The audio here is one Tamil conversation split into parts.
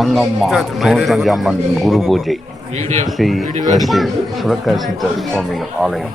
அங்கம்மா சோந்தரஞ்சாம்பன் குரு பூஜை ஸ்ரீ ஸ்ரீ சுரக்கசித்தர் சுவாமிகள் ஆலயம்.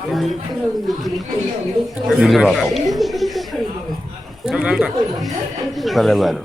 விரிவாக்கம் தலைவர்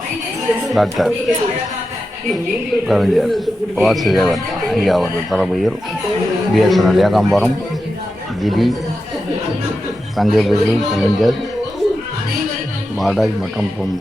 டாக்டர் கவிஞர் வாசுதேவன் ஐயா அவர்கள் தலைமையில் பிஎஸ்என்எல் ஏகாம்பரம் கிரி தங்கை கவிஞர் பாடாய் மற்றும் பொம்-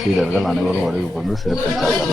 சீடர்கள் அனைவரும் வடிவு கொண்டு சிறப்பித்தார்கள்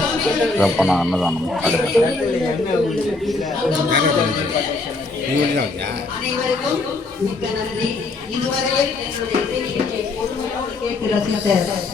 சிறப்பான அன்னதானம்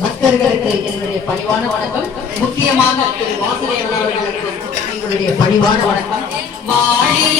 பக்தர்களுக்கு என்னுடைய பணிவான வணக்கம் முக்கியமாக திரு வாசுதேவன் அவர்களுக்கு எங்களுடைய பணிவான வணக்கம் வாழிய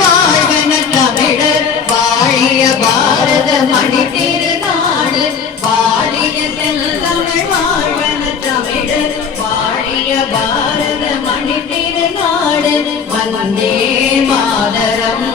வாழ்வன தமிழர் வாழிய பாரத மணி திருநாடு வாழிய தென்தமிழ் வாழ்வன தமிழர் வாழிய பாரத மணி வந்தே மாதரம்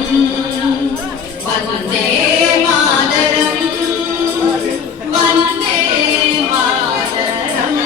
வந்தே மாதரம் வந்தே மாதரம்.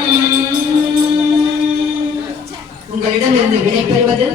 உங்களிடமிருந்து விடைபெறுவது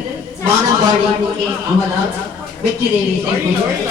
கே. வெற்றி தேவி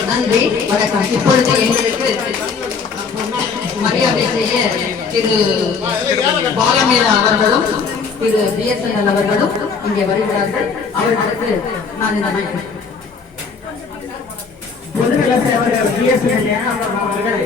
நன்றி வணக்கம். இப்பொழுது எங்களுக்கு மரியாதை செய்ய திரு பாலமேலா அவர்களும் திரு பிஎஸ்என்எல் அவர்களும் இங்கே வருகிறார்கள். அவர்களுக்கு நான் இந்த மைக் பொதுநல சேவகர் பிஎஸ்என் அவர்கள்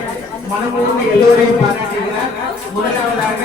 மனமுழுந்து எல்லோரையும் பாராட்டுகிறார். முதலாவதாக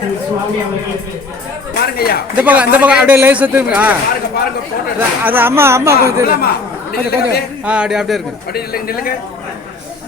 திரு சுவாமி அவர்களுக்கு. இந்த பக்கம் இந்த பக்கம் அப்படியே லேசா திரும்பி ஆ. அது- அம்மா அம்மா. கொஞ்சம் கொஞ்சம் ஆ அப்படியே அப்படியே இருக்கு.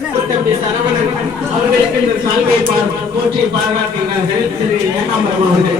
தம்பி சரவணன் அவர்களுக்கு இந்த சால்வையை பா- போற்றி பாராட்டுகிறார்கள். திரு ஏகாம்பரம் அவர்கள்.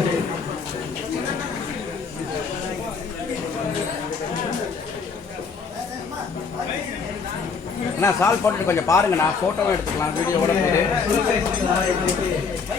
அண்ணா சால் போட்டுட்டு கொஞ்சம் பாருங்க. நான் போட்டோவும் எடுத்துக்கலாம் வீடியோவோட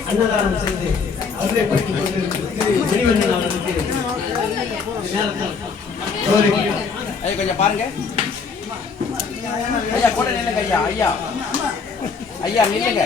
அன்னதானம் செய்து அவரை பற்றி கொண்டிருக்கிற திரு மணிவண்ணன் அவர்களுக்கு நேரத்தில் அவருக்கு ஐயா கொஞ்சம் பாருங்க. ஐயா கூட நில்லுங்க ஐயா ஐயா. ஐயா நில்லுங்க.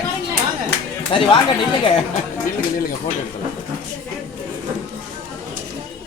சரி வாங்க நில்லுங்க. நில்லுங்க நில்லுங்க போட்டோ எடுத்துக்கலாம்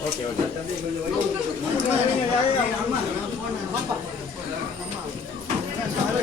ஓகே ஓகே.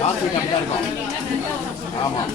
ஹாஸ்பிட்டல் அப்படி இருக்கும். ஆமாம்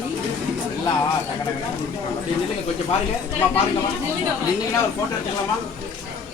எல்லாம் டக்கு டக்கு நில்லுங்க கொஞ்சம் பாருங்க. அம்மா பாருங்கம்மா. நின்னீங்கன்னா ஒரு ஃபோட்டோ எடுத்துக்கலாமா?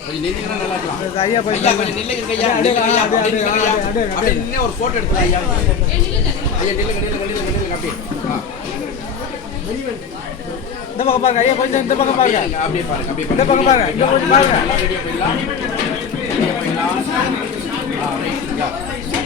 ஐயா போய் கொஞ்சம் நில்லுங்க ஐயா. நில்லுங்க ஐயா. அப்படி நில்லுங்க ஐயா. அப்படி நின்று ஒரு போட்டோ எடுக்கலாம் ஐயா. ஐயா நில்லுங்க நில்லுங்க நில்லுங்க நில்லுங்க அப்படி ஆ. இந்த பக்கம் பாருங்க ஐயா கொஞ்சம் இந்த பக்கம் பாருங்க. நில்லுங்க, அப்படியே பாருங்க அப்படியே இந்த பக்கம் பாருங்க இந்த கொஞ்சம் பாருங்க. நல்லா வெளியே போயிடலாம். வெளியே போயிடலாம். ஆ ரைட்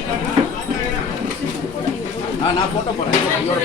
யா நான் போட்டோ போடுறேன். ஐயோட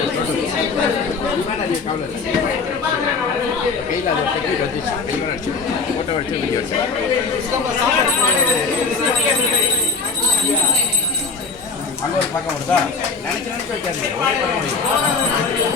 போட்டோ கவலை இல்லை. கையில் அதை கட்டி வந்துச்சு கையோட அடிச்சு ஃபோட்டோ அடிச்சு வீடியோ அங்கே ஒரு பக்கம் வருதா? வைக்காதீங்க. ஒரே பக்கம்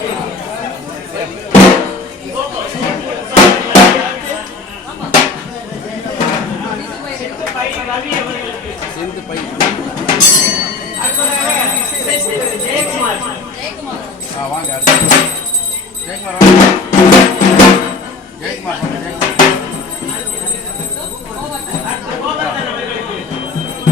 சிந்து பை. ஆ வாங்க அடுத்து. ஜெயக்குமார் வாங்க. ஜெயக்குமார் வாங்க ஜெயக்குமார்.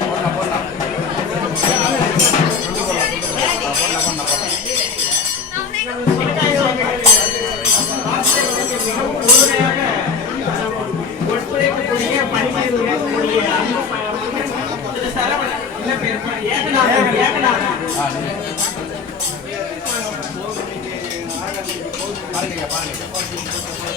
போடலாம் போடலாம்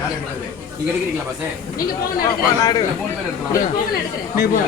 எடுக்கிறது நீங்க எடுக்கிறீங்களா பஸ்ஸே நீங்க போங்க நான் அப்பா, பேர் எடுக்கலாம் போங்க நான் எடுக்கிறேன் நீ போ